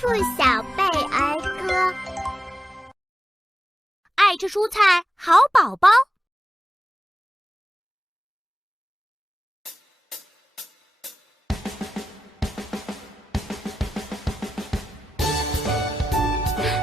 富小贝儿歌。爱吃蔬菜好宝宝。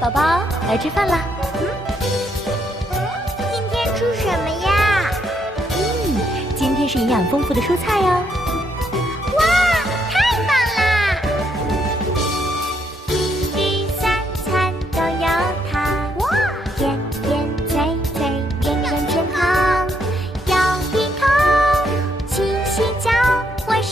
宝宝来吃饭啦！今天吃什么呀？嗯，今天是营养丰富的蔬菜哦。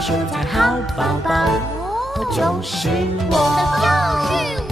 爱吃蔬菜好宝宝，就是我。就是我。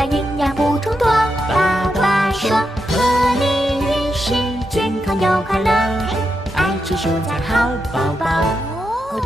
吃蔬菜营养补充多。爸爸说合理饮食健康又快乐，爱吃蔬菜好宝宝，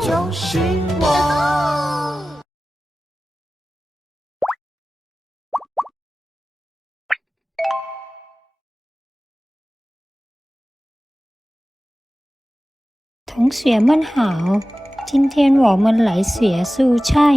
就是我。同学们好，今天我们来学สู้ใช่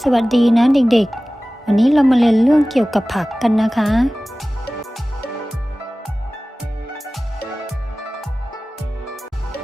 สวัสดีนะเด็กๆ วันนี้เรามาเรียนเรื่องเกี่ยวกับผักกันนะคะ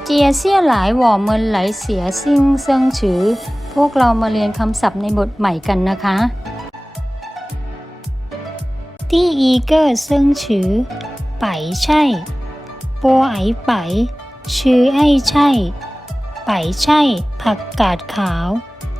เจียเซี่ยหลายหว่อเมินไหลเสียซิ่งเซิงฉือ พวกเรามาเรียนคำศัพท์ในบทใหม่กันนะคะที่อีเกอร์เซิงฉือไปใช่ปัวไอไปชื่อไอใช่ ไปใช่ ผักกาดขาว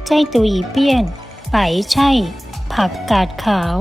ใจตุยเปี้ยน ไปใช่ ผักกาดขาว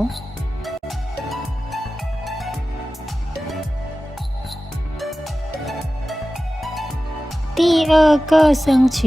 第二个生词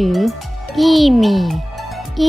薏米薏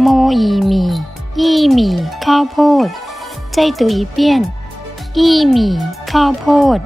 โมอีหมี薏米ข้าวโพด ใจตุยเปี้ยน薏米ข้าวโพด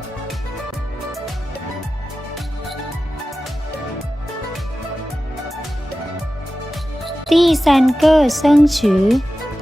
第三个生词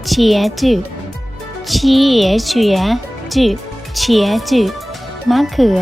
茄子茄茄子茄子มะเขือ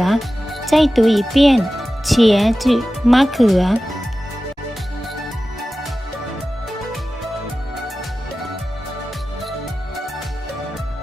ใจ读一遍茄子มะเขือ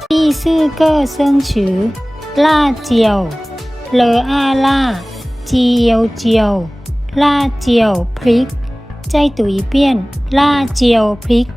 第四个生词辣椒เลออาล่าเจียวเจียวล่าเจียวพริก ใจตุยเปี้ยน ล่าเจียวพริก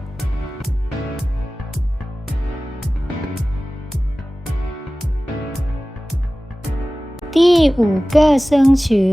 ที่อูเกอร์เซิงฉือ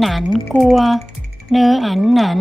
หนันกัว เนออันหนัน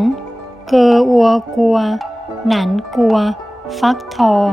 เกออัวกัว หนันกัว ฟักทอง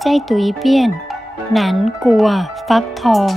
ใจตุยเปี้ยน หนันกัว ฟักทอง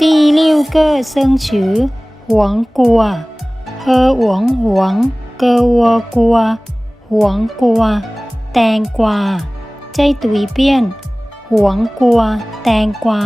第六个生词黄瓜和黄黄个วัวกัวหวงกัว แตงกวาใจตุยเปี้ยน หวงกลัว แตงกวา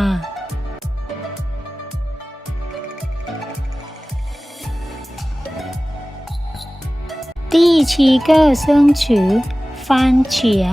ตี้ชีเกอร์เซิงฉือ ฟันเฉีย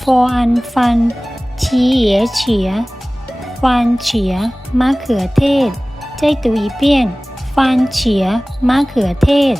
ฟออันฟัน ชีเอีเฉียฟันเฉียมะเขือเทศ ใจตุยเปี้ยน ฟันเฉียมะเขือเทศ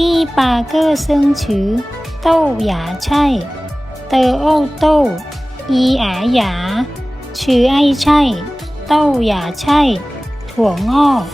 ที่ปาเกอร์เซิงฉือ เต้าหยาใช่ เตอโอ้เต้า อีอาหยา ชื่อไอ้ใช่ เต้าหยาใช่ ถั่วงอก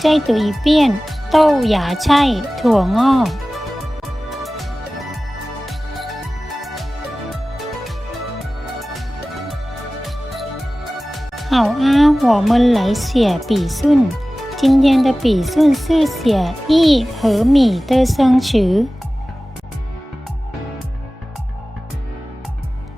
ใจตุอีเปี้ยน เต้าหยาใช่ถั่วงอก 好啊，我们来写笔顺。 今天的笔顺是写一和米的生词。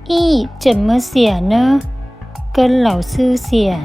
一怎么写呢？跟老师写。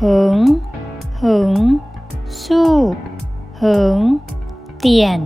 横，横，竖，横，点，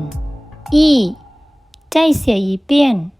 一。再写一遍。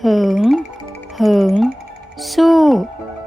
横，横，竖，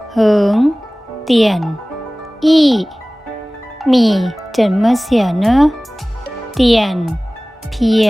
横。点一 มีเจินเมื่อเสียเนอะเตียน เพีย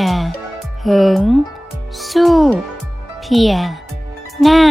เหิง สู้ เพีย หน้า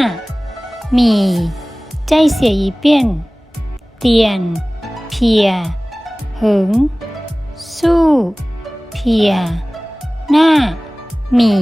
มี ใจเสียอีเปียน เตียน เพียเหิง สู้ เพีย หน้า มี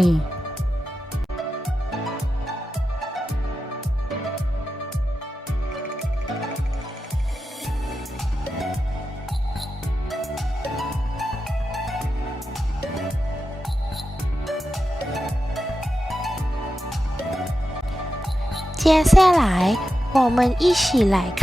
我们一起来看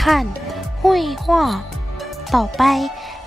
绘画。ต่อไป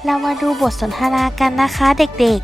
เรามาดูบทสนทนากันนะคะเด็ก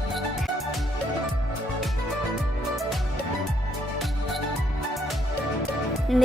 你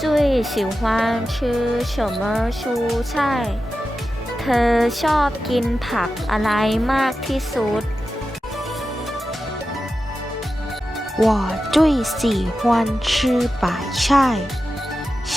最喜欢吃什么蔬菜？เธอชอบกินผักอะไรมากที่สุด ๆ我最喜欢吃白菜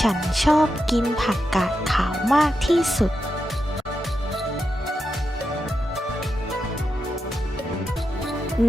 ฉันชอบกินผักกาดขาวมากที่สุด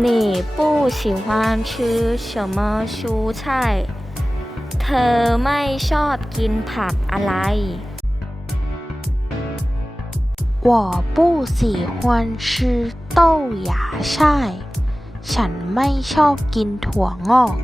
你不喜欢吃什么蔬菜？เธอไม่ชอบกินผักอะไร 我不喜欢吃豆芽菜ฉันไม่ชอบกินถั่วงอก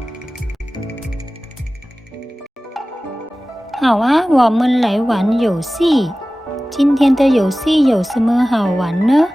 好啊，我们来玩游戏。今天的游戏有什么好玩呢？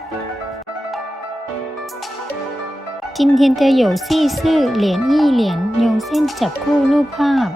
今天的游戏是连一连，用线จับคู่รูปภาพ。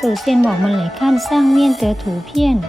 首先，我们来看上面的图片。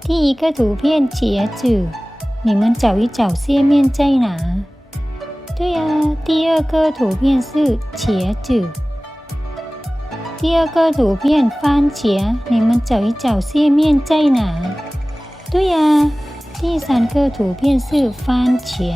第一个图片茄子，你们找一找下面在哪？对呀、第二个图片是茄子。 第二个图片番茄，你们找一找下面在哪？对呀、第三个图片是番茄。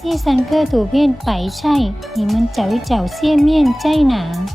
第三个图片白菜，你们找一找下面在哪？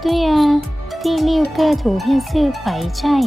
对呀、第六个图片是白菜。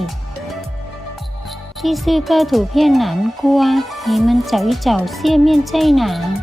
第四个图片南瓜，你们找一找下面在哪？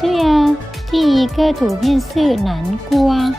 对呀、第一个图片是南瓜。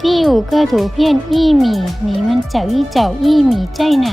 第五个图片薏米，你们找一找薏米在哪？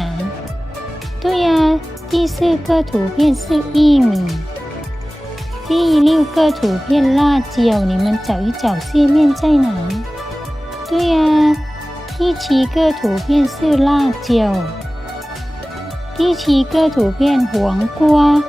对呀、第四个图片是薏米。第六个图片辣椒，你们找一找下面在哪？对呀、第七个图片是辣椒。第七个图片黄瓜，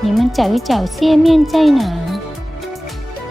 你们找一找下面在哪？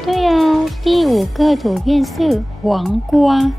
对呀、 第五个图片是黄瓜。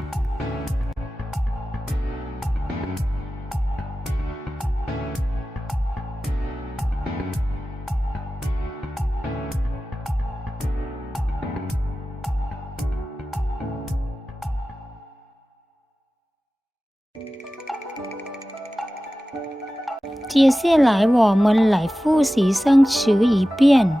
接下来我们来复习生词一遍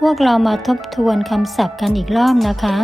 พวกเรามาทบทวนคำศัพท์กันอีกรอบนะคะ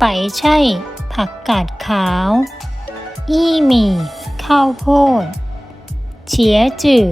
ไปใช่ ผักกาดขาว อี้หมี่ ข้าวโพด เฉียจื่อ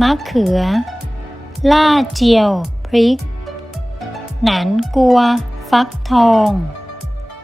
มะเขือ ล่าเจียว พริก หนานกัว ฟักทอง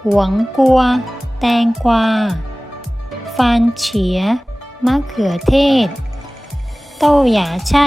หวงกัว แตงกวา ฟานเฉีย มะเขือเทศ โต้หยาใช่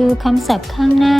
ดูคำศัพท์ข้างหน้า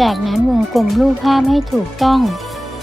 จากนั้นวงกลมรูปภาพให้ถูกต้อง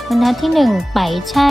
บรรทัดที่ 1 ไปใช่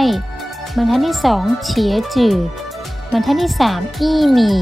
บรรทัดที่ 2 เฉียจืดบรรทัดที่ 3 อี้มี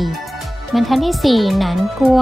บรรทัดที่ 4 หนันกลัว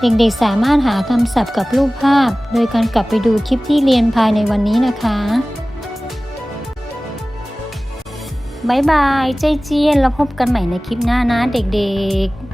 เด็กๆสามารถหาคำศัพท์กับรูปภาพ โดยการกลับไปดูคลิปที่เรียนภายในวันนี้นะคะบายบายใจเจียนแล้วพบกันใหม่ในคลิปหน้านะเด็กๆ